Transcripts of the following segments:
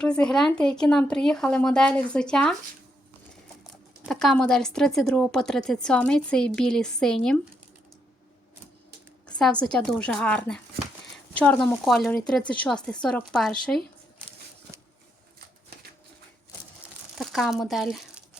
Друзі, гляньте, які нам приїхали моделі взуття. Така модель з 32 по 37, це і білі з синім. Все взуття дуже гарне. В чорному кольорі 36 41. Така модель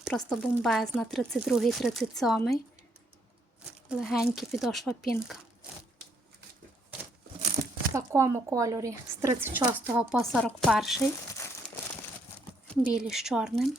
просто бомбезна, 32 37. Легенький підошва пінка. Такому кольорі з 36 по 41. Білі з чорним.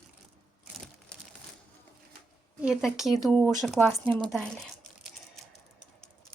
І такі дуже класні моделі.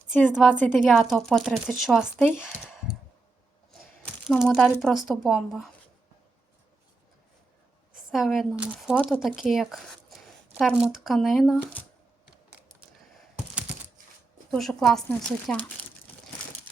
Ці з 29 по 36. Ну, модель просто бомба. Все видно на фото, такі як термотканина. Дуже класне взуття.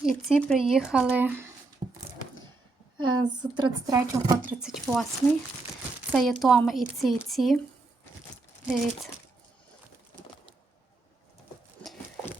І ці приїхали е, з 33 по 38. Це є Томи і ці, і ці. Дивіться.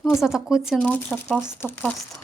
Ну, за таку ціну це просто-просто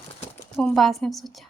бомбезне взуття.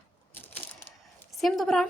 Всім добра!